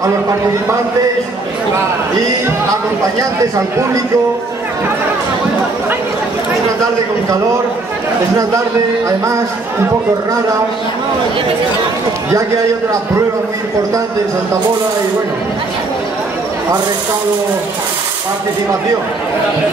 a los participantes y acompañantes al público. Es una tarde con calor, es una tarde además un poco rara, ya que hay otra prueba muy importante en Santa Mola y bueno, ha restado participación.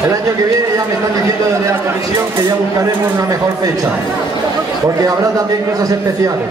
El año que viene ya me están diciendo desde la comisión que ya buscaremos una mejor fecha, porque habrá también cosas especiales.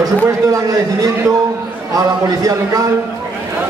Por supuesto el agradecimiento a la Policía Local,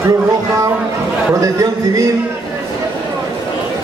Cruz Roja, Protección Civil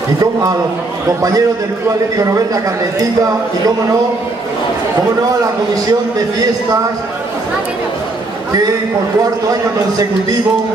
y a los compañeros del Club Atlético Novelda Carnecita y como no, como no a la Comisión de Fiestas que por cuarto año consecutivo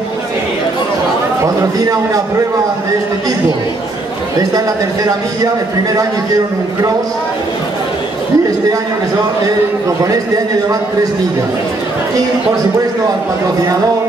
patrocina una prueba de este tipo. Esta es la tercera milla, el primer año hicieron un cross este año que son, eh, con este año llevan tres millas. Y por supuesto al patrocinador,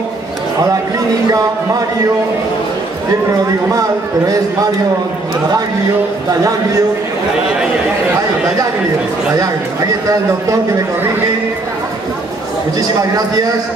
a la clínica Mario, siempre lo digo mal, pero es Mario Dallaglio, Dallaglio, Dallaglio, Dallaglio. Aquí está el doctor que me corrige. Muchísimas gracias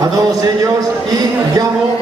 a todos ellos y llamo,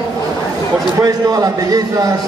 por supuesto, a las bellezas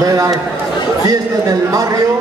de las fiestas del barrio,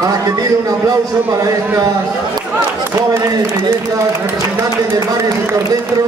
a las que pido un aplauso para estas jóvenes bellezas representantes del barrio sector centro.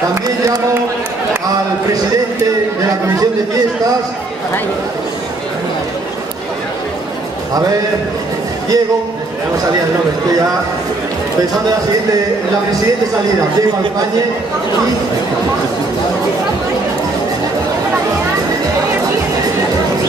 También llamo al presidente de la Comisión de Fiestas, a ver, Diego, vamos a salir el nombre, estoy ya pensando en la siguiente, en la siguiente salida, Diego Alpañe y...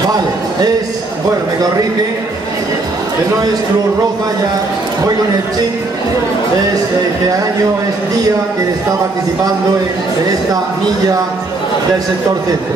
Vale, es, bueno, me corrige, que no es Cruz Roja, ya voy con el chip, es eh, que año es día que está participando en, en esta milla del sector centro.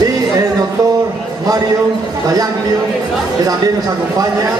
Y el doctor Mario Tallaglio, que también nos acompaña.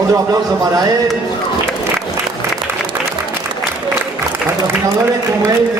Otro aplauso para él. Patrocinadores como él,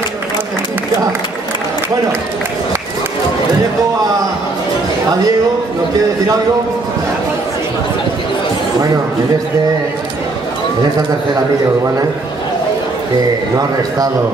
Bueno, a, Diego, ¿nos quiere decir algo? Bueno, en, este, esta tercera milla urbana, que no ha restado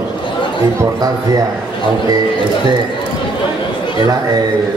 importancia, aunque esté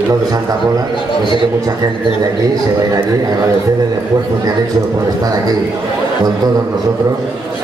lo de Santa Pola, yo sé que mucha gente de aquí se va a ir allí, agradecer el esfuerzo que han hecho por estar aquí con todos nosotros,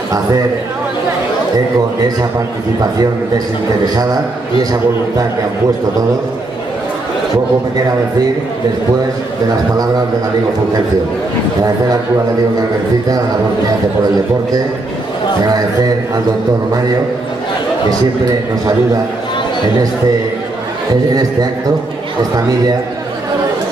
hacer eco de esa participación desinteresada y esa voluntad que han puesto todos. Poco me queda decir después de las palabras del amigo Fulgencio. Agradecer al Club amigo Carmencita, la labor que por el deporte, agradecer al doctor Mario, que siempre nos ayuda en este en este acto, esta milla,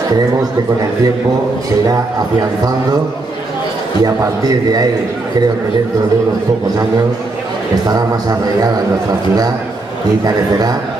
creemos que con el tiempo se irá afianzando y a partir de ahí, creo que dentro de unos pocos años, estará más arraigada en nuestra ciudad y carecerá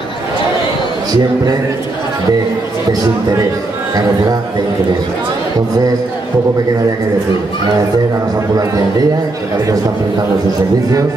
siempre de desinterés, carecerá de interés. Entonces, poco me quedaría que decir. Agradecer a las ambulancias día, que también están prestando sus servicios,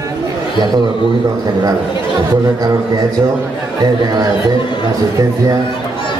y a todo el público en general. Después del calor que ha hecho, es de agradecer la asistencia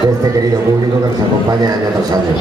de este querido público que nos acompaña año tras año.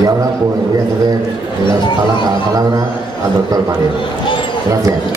Y ahora pues voy a ceder la palabra al doctor Mario. Gracias.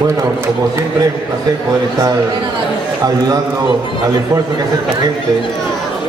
Bueno, como siempre es un placer poder estar ayudando al esfuerzo que hace esta gente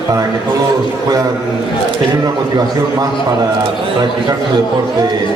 para que todos puedan tener una motivación más para practicar su deporte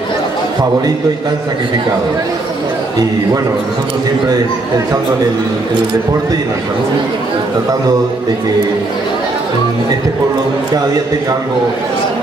favorito y tan sacrificado. Y bueno, nosotros siempre pensando en el, deporte y en la salud, tratando de que este pueblo cada día tenga algo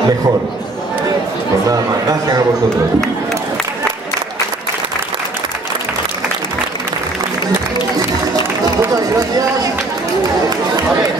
mejor. Pues nada más, gracias a vosotros. Gracias. A ver,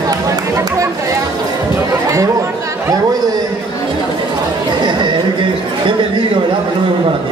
me voy, me voy de... Qué peligro, ¿verdad? Pero no me voy para ti,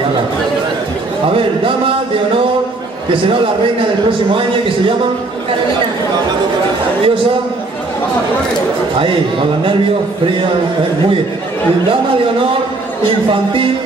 A ver, dama de honor, que será la reina del próximo año, que se llama... Carolina. ¿Nerviosa? Ahí, con los nervios, fría, eh, muy bien. Dama de honor infantil,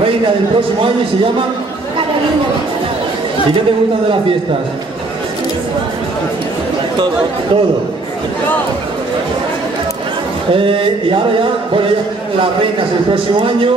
reina del próximo año, y se llama... Carolina. ¿Y qué te gustan de las fiestas? Todo. Todo. Eh, y ahora ya, bueno, ya las reinas el próximo año,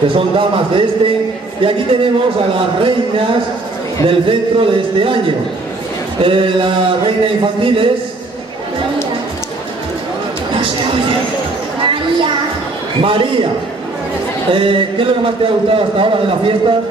que son damas de este. Y aquí tenemos a las reinas del centro de este año. Eh, la reina infantil es María. María. Eh, ¿Qué es lo que más te ha gustado hasta ahora de la fiesta?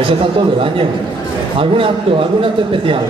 Eso está todo el año. ¿Algún acto, algún acto especial?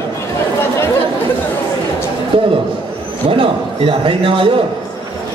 Todos. Bueno, y la reina mayor.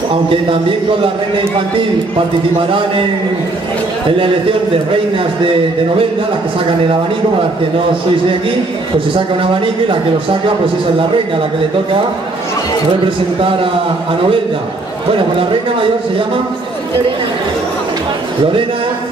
Aunque también con la reina infantil participarán en, en la elección de reinas de, de las que sacan el abanico, para las que no sois de aquí, pues se saca un abanico y la que lo saca, pues esa es la reina, la que le toca representar a, a Novelda. Bueno, pues la reina mayor se llama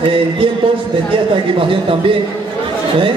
en tiempos vestía esta equipación también. ¿eh?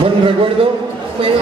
Buen recuerdo. Bueno,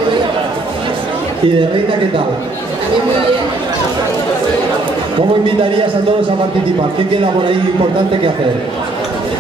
¿Y de reina qué tal? también muy bien. ¿Cómo invitarías a todos a participar? ¿Qué queda por ahí importante que hacer?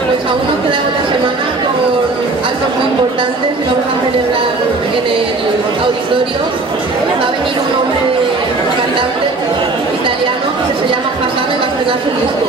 Pues aún nos queda otra semana con actos muy importantes y vamos a celebrar en el auditorio. Va a venir un hombre cantante italiano que se llama Fasano y va a estrenar su disco.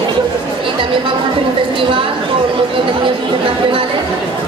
Y también vamos a hacer un festival con un montón de niños internacionales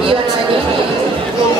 y van a venir y me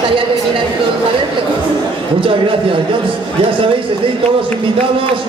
Muchas gracias. Ya, ya sabéis, estáis todos invitados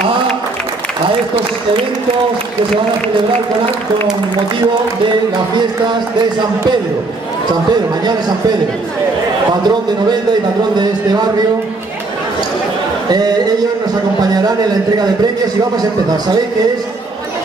a, a estos eventos que se van a celebrar con, motivo de las fiestas de San Pedro. San Pedro, mañana San Pedro, patrón de Novelda y patrón de este barrio. Eh, ellos nos acompañarán en la entrega de premios y vamos a empezar. Sabéis que es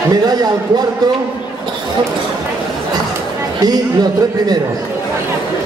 medalla al cuarto y los tres primeros.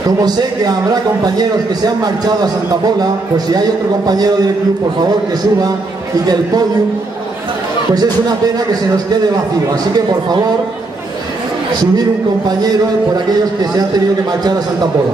Como sé que habrá compañeros que se han marchado a Santa Pola, pues si hay otro compañero del club, por favor que suba y que el podium, pues es una pena que se nos quede vacío. Así que por favor, subir un compañero por aquellos que se han tenido que marchar a Santa Pola.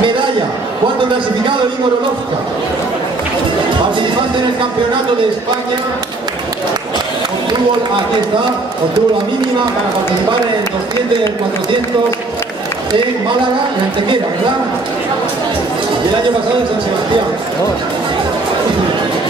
Medalla. Cuarto clasificado, Igor. Participante en el campeonato de España obtuvo, aquí está, obtuvo la mínima para participar en el 200 y el 400 en Málaga, en Antequera, ¿verdad? Y el año pasado en San Sebastián.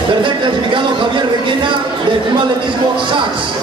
Tercer clasificado, Javier Requena, del Club Atletismo Sax.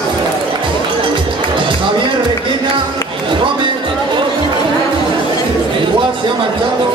Javier Requena, Gómez, igual se ha marchado,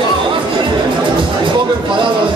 un poco enfadado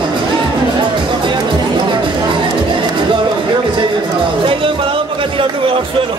Claro, creo que se ha ido enfadado. Se ha ido enfadado porque ha tirado el número al suelo.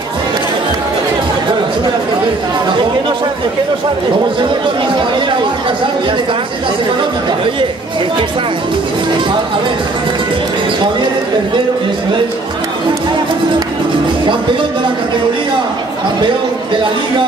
Es que no sabe, es que no sabe. Como segundo, Luis Javier Abarca Sánchez de camisetas económicas. Oye, es que está. A, a ver, Javier el tercero, eso es. Campeón de la categoría, campeón de la liga,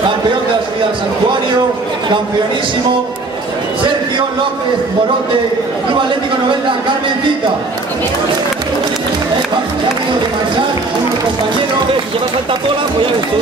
campeón de la subida al santuario, campeonísimo. Sergio López Morote, Club Atlético Novelda, Carmencita. Eh, Ya ha tenido que marchar, un compañero. Si lleva Santa Pola, pues ya ves tú.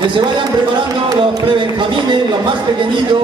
Que se vayan preparando los prebenjamines, los más pequeñitos.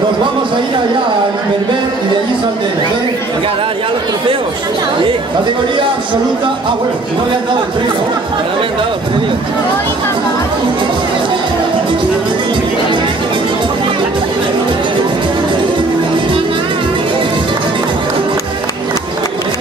Nos vamos a ir allá al Berber y de allí saldremos. ¿eh? Dar ya los trofeos. Sí, Categoría absoluta. Ah, bueno, no le han dado el premio. ya me han dado el premio.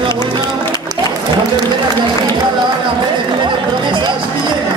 Enhorabuena. La tercera clasificada Ana Pérez Pérez Promesas Villena.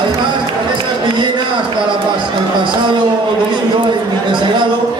Además, Promesas Villena hasta la el pasado domingo en el Sagrado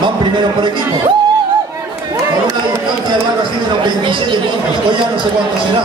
van primero por equipo. Por una distancia de algo así de los 27 puntos. Hoy ya no sé cuánto será.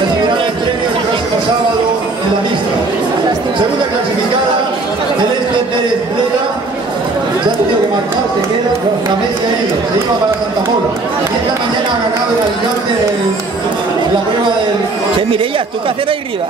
Recibirán el premio el próximo sábado en la lista. Segunda clasificada, Celeste Pérez Bleda. Ya ha tenido que marchar, se queda, la Messi ha ido, se iba para Santa Pola. Y esta mañana ha ganado el Alicante el- la prueba del ¿Qué Mireia? ¿Tú qué haces ahí arriba?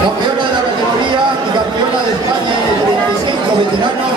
campeona de la categoría y campeona de España en el 25 veteranos,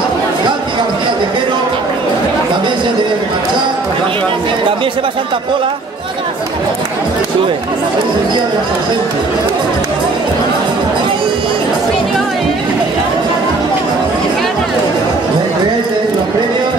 Katy García Tejero. También se ha tenido que marchar. También se va a Santa Pola. Sube. Es el día de las ausencias. veáis los premios.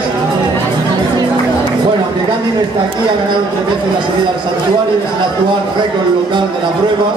Bueno, que Gandhi está aquí, ha ganado tres veces la salida al santuario, es el actual récord local de la prueba.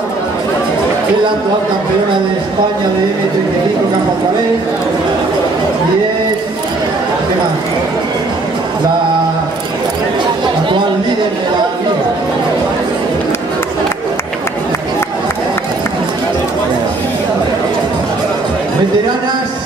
Es la actual campeona de España de M35 Campo Pared. Y es... ¿Qué más? La actual líder de la liga. veteranas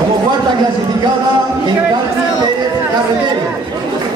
como cuarta clasificada, Encarni Pérez Carretero.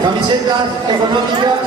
Camisetas económicas.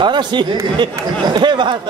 Ahora sí. Eva.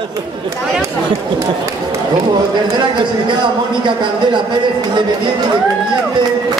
Como tercera clasificada, Mónica Candela Pérez, independiente y dependiente.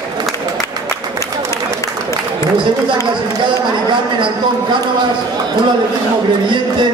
Como segunda clasificada, Mari Carmen Antón Cánovas, un atletismo creyente.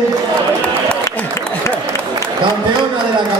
Campeona de la, de- de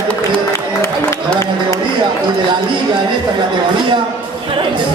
la categoría y de la liga en esta categoría,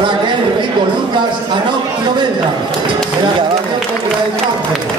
Raquel Rico Lucas Anok Novelda, de la Asociación contra el Cáncer.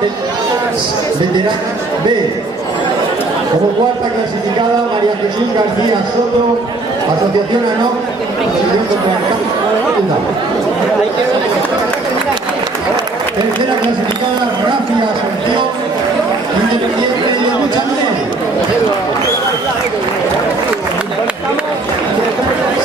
Veteranas, B. Como cuarta clasificada, María Jesús García Soto, Asociación ANOC, Asociación. Tercera clasificada, Rafia Asunción, Independiente de Lucha.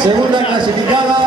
Segunda clasificada,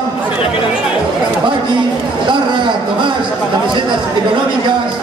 Paqui Tárraga Tomás, camisetas económicas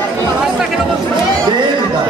de Elda.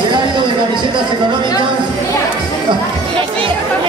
Se ha ido de camisetas económicas.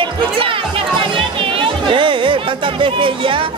Escucha, ya está bien, ¿eh? Eh, eh, ¿cuántas veces ya?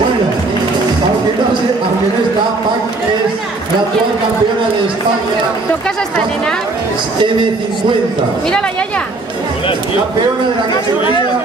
Bueno, aunque aunque no está, Pac es la actual campeona de España ¿Tocas a esta nena? M50. Mira la yaya. Campeona de la categoría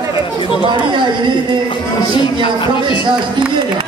María Irene Insignia Promesas Villena.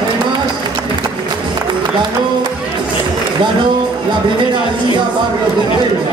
Además, ganó, ganó la primera Liga Barrios de Celta.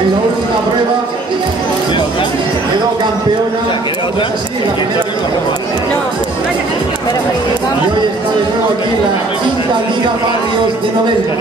En la última prueba quedó campeona. ¿No es así? La primera. Y hoy está de nuevo aquí en la quinta Liga Barrios de Novelda.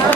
A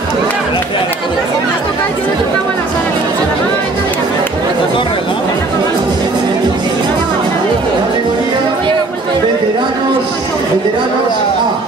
veteranos, veteranos A.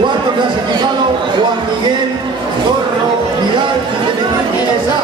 Cuarto clasificado, Juan Miguel Torro Vidal, Independiente de SA.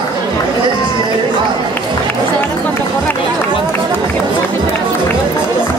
Ese es A.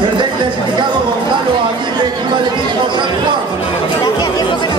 Tercer clasificado, Gonzalo Aguirre, Atletismo San Juan.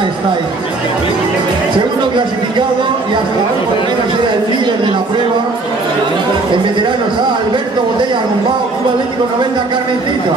Ah, está ahí. Segundo clasificado y hasta hoy por lo menos era el líder de la prueba. En veteranos A, Alberto Botella Rumbao, Club Atlético 90 Carmencita.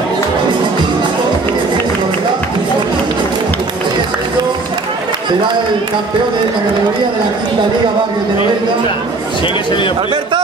Será el campeón de esta categoría de la quinta Liga Barrio de 90. Alberto.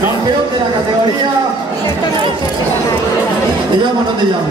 Campeón de la categoría. ¿Te llamo o no te llamo?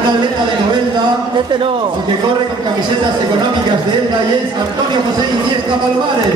Un atleta de 90 Este no. que corre con camisetas económicas de Elda y es Antonio José Iniesta Palmares.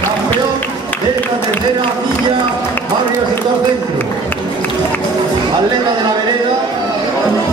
Campeón de esta tercera villa, barrio sector centro. Atleta de la vereda,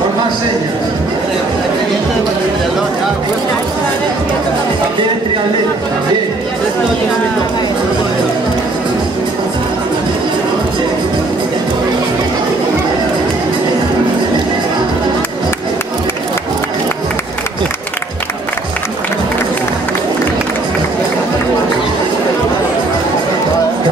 por más señas. También triatleta, también.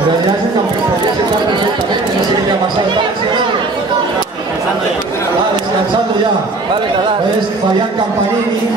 En realidad ese podría estar perfectamente, no sé qué le ha pasado, está lesionado. Va descansando ya. Vale. Es Fabián Campanini,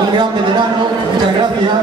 un gran veterano, muchas gracias.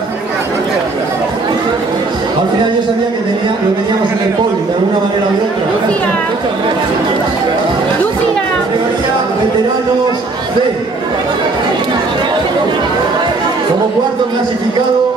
Al final yo sabía que tenía, lo teníamos en el podio, de alguna manera u otra. Lucía. Lucía. Veteranos C. Como cuarto clasificado,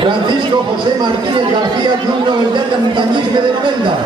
Francisco José Martínez García, Club Novelda de Montañisme de Novelda.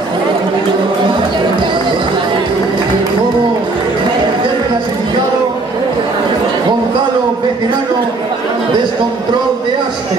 Como tercer clasificado, Gonzalo Veterano, Descontrol de Aspe.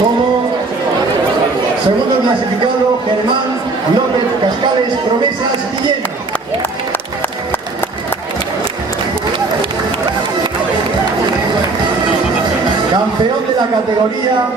Como segundo clasificado, Germán López Cascales, Promesas Campeón de la categoría,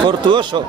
Fortuoso.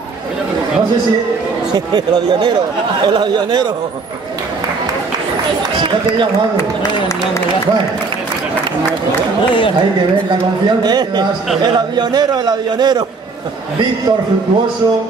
no sé si, El avionero. El avionero. si no te llamado. Bueno, hay que ver la confianza que Eh, te das. El avionero, el avionero. Víctor Fructuoso,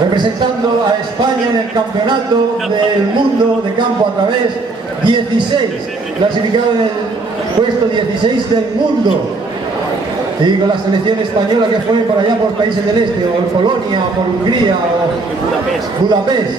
representando a España en el campeonato del mundo de campo a través 16, clasificado en el puesto 16 del mundo. Y con la selección española que fue por allá por países del este, o en Polonia, o por Hungría, o Budapest.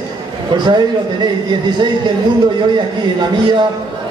Pues ahí lo tenéis, 16 del mundo y hoy aquí en la mía,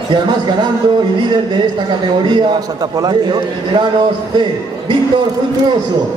y además ganando y líder de esta categoría Santa de veteranos C, Víctor Fructuoso.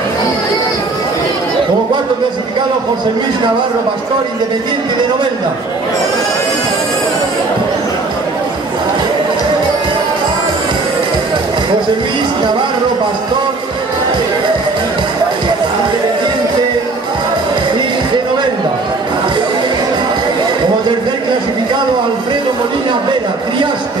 Alfredo Molina Vera, Triaste.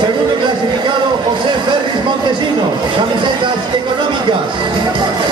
Segundo clasificado, José Ferris Montesinos, camisetas económicas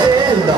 de Elda.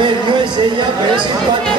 No es ella, pero es simpática,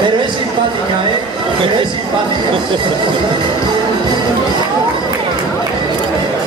pero es simpática, ¿eh? Pero es simpática.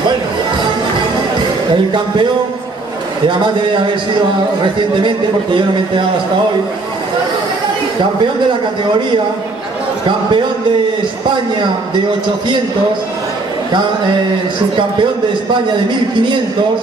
Bueno, el campeón, además debe haber sido recientemente, porque yo no me he enterado hasta hoy, campeón de la categoría, campeón de España de 800, ca- eh, subcampeón de España de 1500,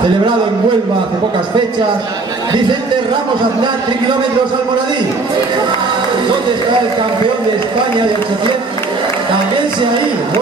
celebrado en Huelva hace pocas fechas, Vicente Ramos Aznar, 3 kilómetros al Moradí. ¿Dónde está el campeón de España de 800? También se ha ido,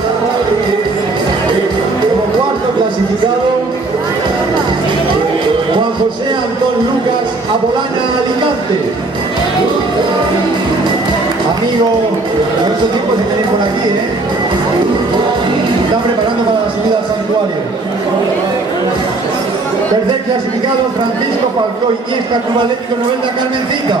Atlético 90, Carmencita.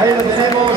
Ahí lo tenemos,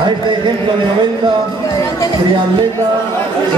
a este ejemplo de 90, triatleta,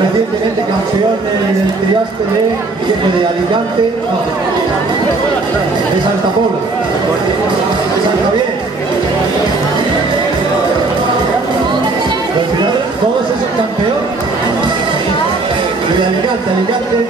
recientemente campeón en el triaste de, de Alicante, no, de Santa Pola. Al final, todos esos campeones de Alicante, Alicante,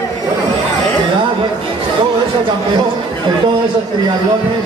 todo eso campeón en todos esos triatlones.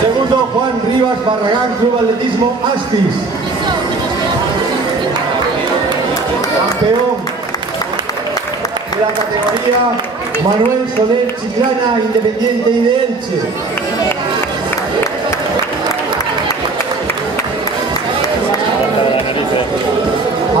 Segundo, Juan Rivas Barragán, Club Atletismo Astis. Campeón de la categoría Manuel Soler Chiclana, Independiente y de Elche.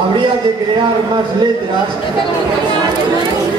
Habría que crear más letras,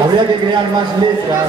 habría que crear más letras,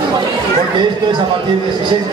porque esto es a partir de 60.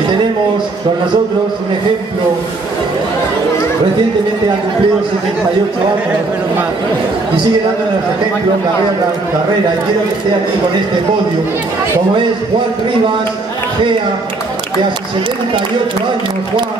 Y tenemos con nosotros un ejemplo, recientemente ha cumplido 68 años y sigue dándonos ejemplo carrera tras carrera y quiero que esté aquí con este podio, como es Juan Rivas Gea, que a sus 78 años Juan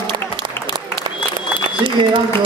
sigue dando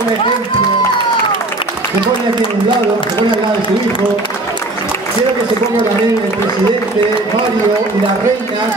un ejemplo se pone aquí en un lado, se pone al lado de su hijo. Quiero que se ponga también el presidente, Mario y las reinas.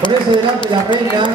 Ponerse delante las reinas.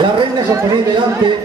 Las reinas os ponéis delante.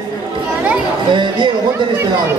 Eh, Diego, ponte en este lado.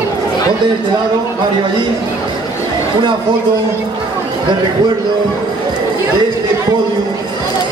Ponte en este lado, Mario allí. Una foto de recuerdo de este podio.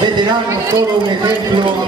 Veteranos, todo un ejemplo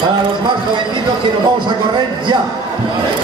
para los más jovencitos que nos vamos a correr ya.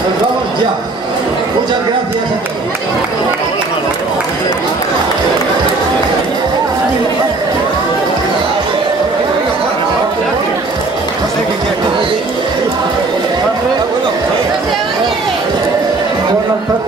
Nos vamos ya. Muchas gracias a todos.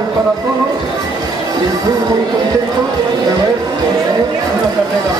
Para todos y estoy muy contento de conseguido una carrera.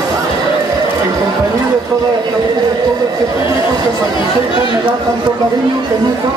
En compañía de, toda, de todo este público que participa me da tanto cariño que nunca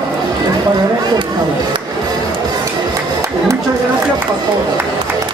les pagaré por nada. Muchas gracias para todos.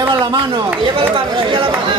Lleva la mano. Lleva la mano, lleva la mano.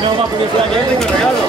No va a poner flaquete que regalo.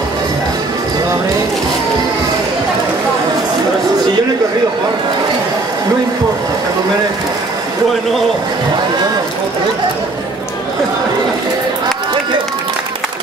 Si yo no he corrido, Juan. No importa, Te lo mereces. Bueno.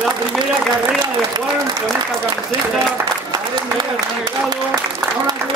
La primera carrera de Juan con esta camiseta. Ahora yo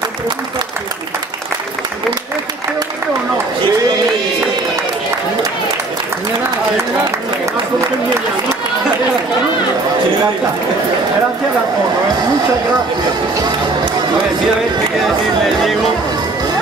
le pregunto a Gracias a todos, ¿eh? muchas gracias.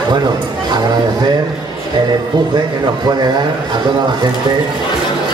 Bueno, agradecer el empuje que nos puede dar a toda la gente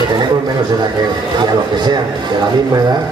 que tenemos menos edad que y a los que sean de la misma edad,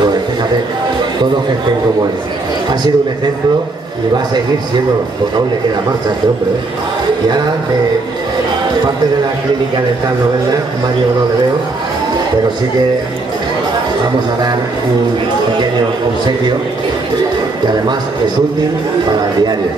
pues fíjate, todos gente como él. Ha sido un ejemplo y va a seguir siendo, porque aún le queda marcha a este hombre. ¿eh? Y ahora, de parte de la clínica dental Novelda, Mario no le veo, pero sí que vamos a dar un pequeño obsequio que además es útil para el diario.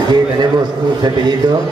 Aquí tenemos un cepillito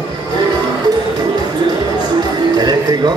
eléctrico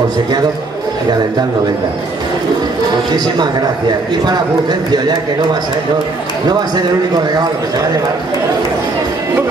obsequiado y Dental 90. Muchísimas gracias. Y para Fulgencio, ya que no va a ser, no, no va a ser el único regalo que se va a llevar,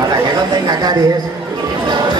para que no tenga caries,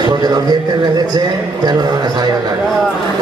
porque los dientes de leche ya no le van a salir a caries.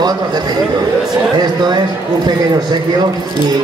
Otro cepillito. Esto es un pequeño obsequio y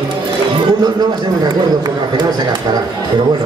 uno no va a ser un recuerdo porque al final se gastará. Pero bueno,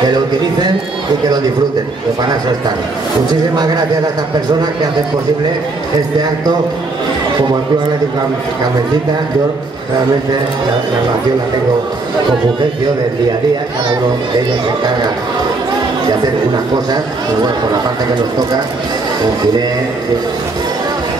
que lo utilicen y que lo disfruten, que para eso están. Muchísimas gracias a estas personas que hacen posible este acto como el Club Atlético Carmencita, yo realmente la, la relación la tengo con Fulgencio del día a día, cada uno de ellos se encarga de hacer unas cosas, y bueno, por la parte que nos toca, con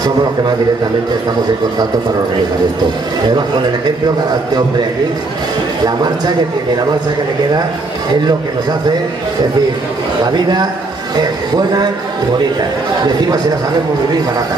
somos los que más directamente estamos en contacto para organizar esto. Además, con el ejemplo que dado este hombre aquí, la marcha que tiene, la marcha que le queda, es lo que nos hace decir, la vida es buena y bonita. Y encima si la sabemos vivir barata.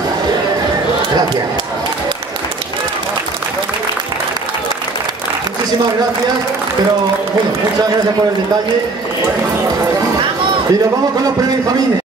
Gracias. Muchísimas gracias, pero bueno, muchas gracias por el detalle. Y nos vamos con los prebenjamines.